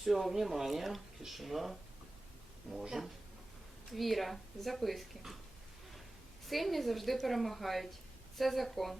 Все, внимание, тишина. Можем. Віра. Записки. Сильні завжди перемагають. Це закон.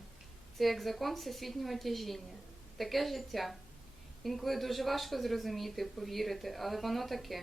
Це як закон всесвітнього тяжіння. Таке життя. Інколи дуже важко зрозуміти, повірити, але воно таке.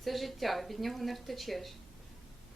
Це життя, від нього не втечеш.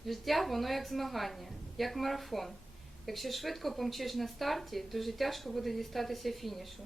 Життя воно як змагання, як марафон. Якщо швидко помчиш на старті, дуже тяжко буде дістатися фінішу.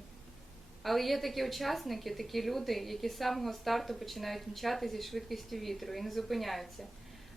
Але є такі учасники, такі люди, які з самого старту починають мчати зі швидкістю вітру і не зупиняються.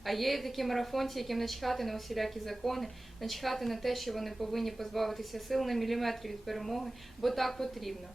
А є такі марафонці, яким начхати на усілякі закони, начхати на те, що вони повинні позбавитися сил на міліметрі від перемоги, бо так потрібно.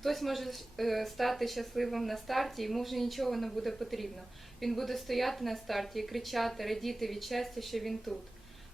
Хтось може е, стати щасливим на старті, йому вже нічого не буде потрібно. Він буде стояти на старті і кричати, радіти від щастя, що він тут.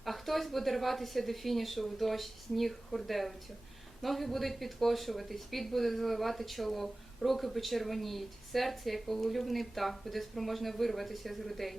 А хтось буде рватися до фінішу в дощ, сніг, хурделицю. Ноги будуть підкошуватись, під буде заливати чоло, руки почервоніють, серце, як улюблений птах, буде спроможне вирватися з грудей.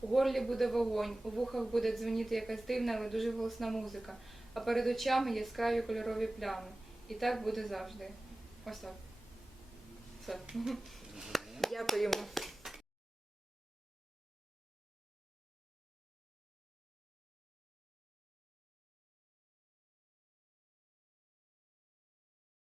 У горлі буде вогонь, у вухах буде дзвоніти якась дивна, але дуже голосна музика, а перед очами яскраві кольорові плями. І так буде завжди. Ось так. Все. Дякуємо.